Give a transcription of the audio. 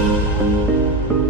うん。